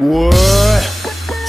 Ouais,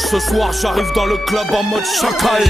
ce soir j'arrive dans le club en mode chacal.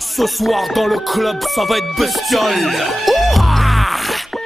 Ce soir dans le club ça va être bestial.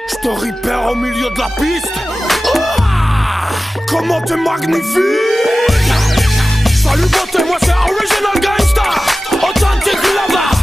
Je te ripère au milieu de la piste. Ouah. Comment t'es magnifique! Salut beauté, moi c'est Original Gangsta. Authentic Lover.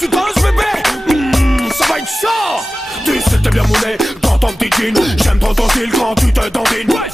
Tu danses bébé? Hmm, Ça va être chaud. Tu sais t'es bien moulé dans ton petit jean. J'aime trop ton style quand tu te dandines. Franchement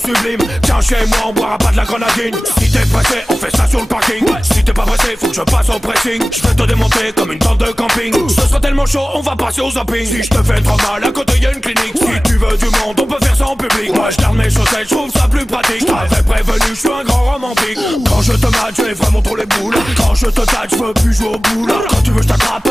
sublime. Tiens chez moi on boira pas de la grenadine. Si t'es pressé on fait ça sur le parking. Si t'es pas pressé faut que je passe au pressing. Je vais te démonter comme une tente de camping. Ce sera tellement chaud on va passer au zapping Si je te fais trop mal à côté y'a une clinique. Si tu veux du monde on peut faire ça en public. Moi je garde mes chaussettes je trouve ça plus pratique. T'avais prévenu je suis un grand romantique. Quand je te mate j'ai vraiment trop les boules. Quand je te tâche je veux plus jouer au boule. Quand tu veux je t'attrape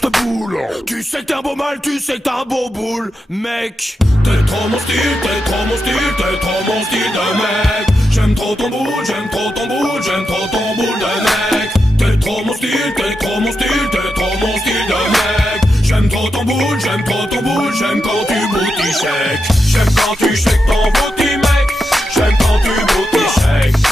tu boule. Tu sais que t'es un beau mal tu sais que t'es un beau boule. Mec T'es trop mon style t'es trop mon style t'es trop mon style de mec. J'aime trop ton boule j'aime trop ton boule j'aime trop ton boule de mec. T'es trop mon style t'es trop mon style t'es trop mon style de mec. J'aime trop ton boule j'aime trop ton boule j'aime quand tu boutis chèque J'aime quand tu shake ton booty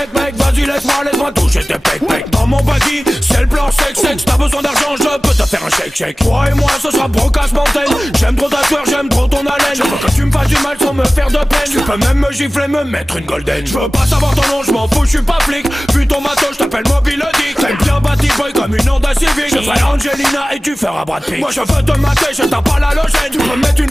mec mec Vas-y laisse-moi, laisse-moi toucher tes pecs pecs Dans mon baggy, c'est le plan sexe sexe T'as besoin d'argent, je peux te faire un shake shake. Toi et moi ce sera brocasse montaigne J'aime trop ta sueur, j'aime trop ton haleine. Je veux que tu me fasses du mal sans me faire de peine. Tu peux même me gifler, me mettre une golden. Je veux pas savoir ton nom, je m'en fous, je suis pas flic. Vu ton matos, je t'appelle Mobile Dick. T'aimes bien bâti boy comme une Honda Civic Je ferai Angelina et tu feras Brad Pitt. Moi je veux te mater, je t'en pas la logène Tu peux me mettre une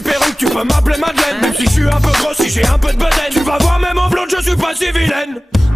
perruque, tu peux m'appeler Madeleine. Même si je suis un peu gros, si j'ai un peu de bedaine. Tu vas voir même en blonde, je suis pas si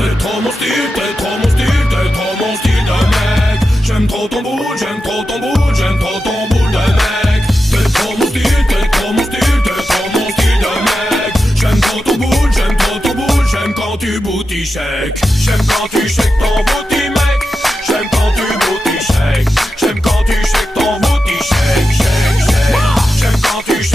T'es trop mon style, t'es trop mon style, t'es trop mon style de mec. J'aime trop ton boule, j'aime trop ton boule, j'aime trop ton boule de mec. T'es trop mon style, t'es trop mon style, t'es trop mon style de mec. J'aime trop ton boule, j'aime trop ton boule, j'aime quand tu shake J'aime quand tu shake ton booty mec. J'aime quand tu booty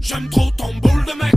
J'aime trop ton boule de mec.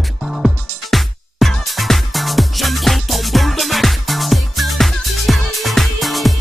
J'aime trop ton boule de mec.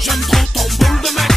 J'aime trop ton boule de mec.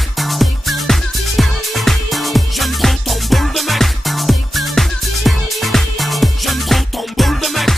J'aime trop ton boule de mec. J'aime trop ton boule de mec.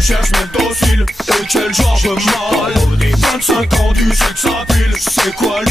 J'aime docile Et quel genre de mal? 25 ans du sexe pile. C'est quoi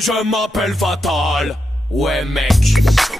et je m'appelle Fatal. Ouais mec.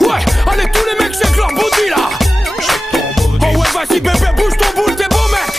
Ouais allez tous les mecs c'est leur booty là. Oh ouais vas-y bébé bouge ton boule t'es beau mec.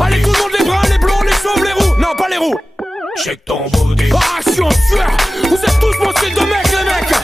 Allez tout le monde les bruns, les blonds, les chauves, les roux. Non pas les roux. Check ton body. Ah je suis en sueur. Vous êtes tous mon style de mec les mecs.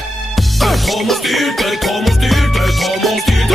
T'es trop mon style, t'es trop mon style, t'es trop mon style